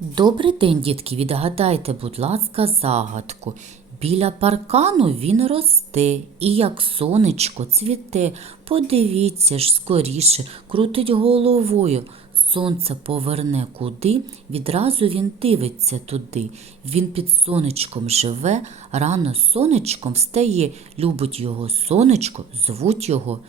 Добрий день, дітки. Відгадайте, будь ласка, загадку. Біля паркану він росте, і як сонечко цвіте. Подивіться ж скоріше, крутить головою. Сонце поверне куди, відразу він дивиться туди. Він під сонечком живе, рано сонечком встає, любить його сонечко, звуть його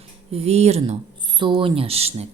вірно, соняшник.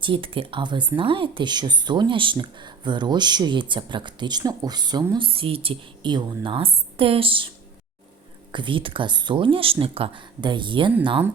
Тітки, а ви знаєте, що соняшник вирощується практично у всьому світі і у нас теж. Квітка соняшника дає нам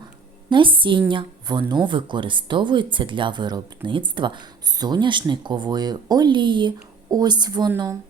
насіння. Воно використовується для виробництва соняшникової олії. Ось воно.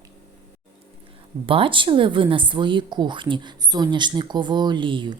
Бачили ви на своїй кухні соняшникову олію?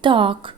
Так.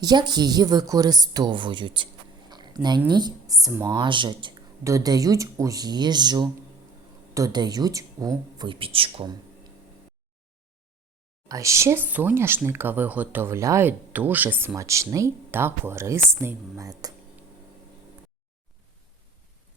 Як її використовують? На ній смажать, додають у їжу, додають у випічку. А ще соняшника виготовляють дуже смачний та корисний мед.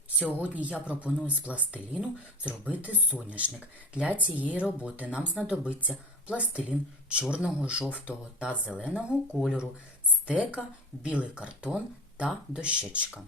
Сьогодні я пропоную з пластиліну зробити соняшник. Для цієї роботи нам знадобиться пластилін чорного, жовтого та зеленого кольору, стека, білий картон та дощечка.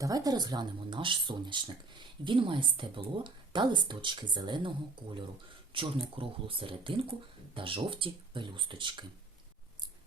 Давайте розглянемо наш соняшник. Він має стебло та листочки зеленого кольору, чорну круглу серединку та жовті пелюсточки.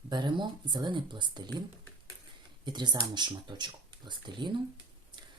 Беремо зелений пластилін, відрізаємо шматочок пластиліну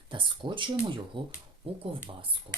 та скочуємо його у ковбаску.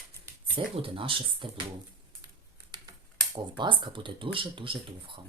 Це буде наше стебло. Ковбаска буде дуже-дуже довга.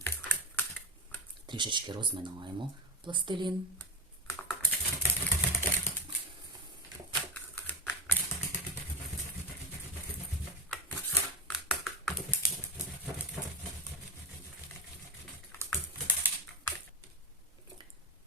Трішечки розминаємо пластилін.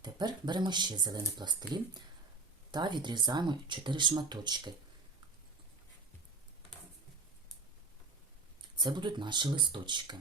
Тепер беремо ще зелений пластилін та відрізаємо 4 шматочки. Це будуть наші листочки.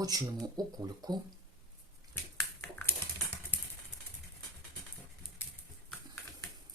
Скочуємо у кульку.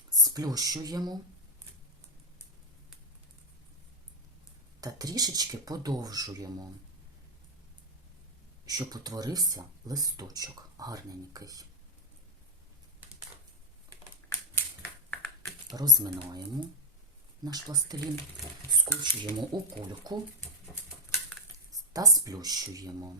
Сплющуємо та трішечки подовжуємо, щоб утворився листочок гарненький. Розминаємо наш пластилін, скочуємо у кульку та сплющуємо.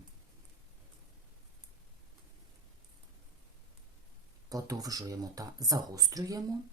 Подовжуємо та загострюємо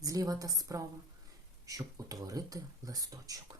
зліва та справа, щоб утворити листочок.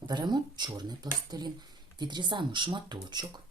Беремо чорний пластилін, відрізаємо шматочок,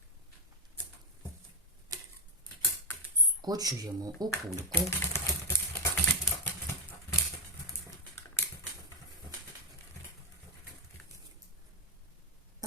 скочуємо у кульку.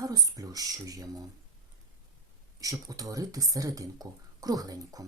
та розплющуємо, щоб утворити серединку кругленьку.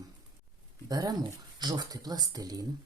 Беремо жовтий пластилін,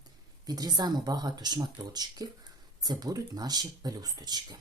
відрізаємо багато шматочків, це будуть наші пелюсточки.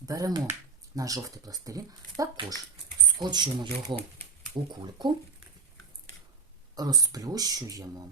Беремо наш жовтий пластилін, також скочуємо його у кульку, розплющуємо,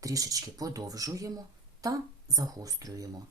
трішечки подовжуємо та загострюємо.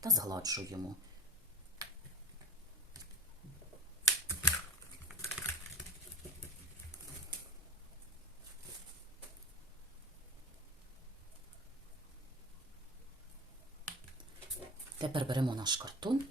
Та згладжуємо. Тепер беремо наш картон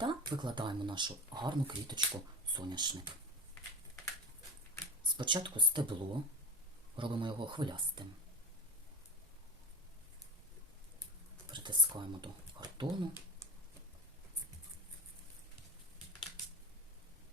та викладаємо нашу гарну квіточку соняшник. Спочатку стебло, робимо його хвилястим. Притискаємо до картону.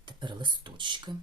Тепер листочки.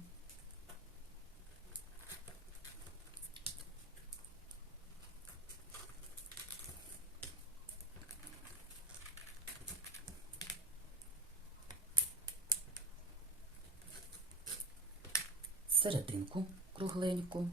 Серединку кругленьку.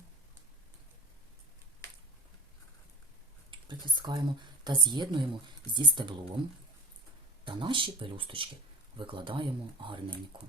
Притискаємо та з'єднуємо зі стеблом та наші пелюсточки викладаємо гарненько.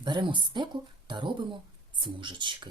Беремо стеку та робимо смужечки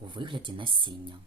у вигляді насіння.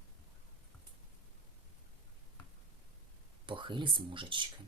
Похилі смужечки.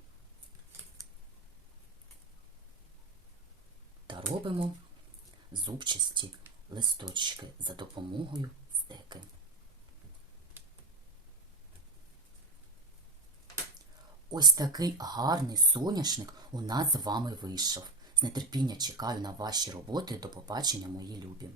Та робимо зубчасті листочки за допомогою стеки. Ось такий гарний соняшник у нас з вами вийшов. З нетерпіння чекаю на ваші роботи. До побачення, мої любі!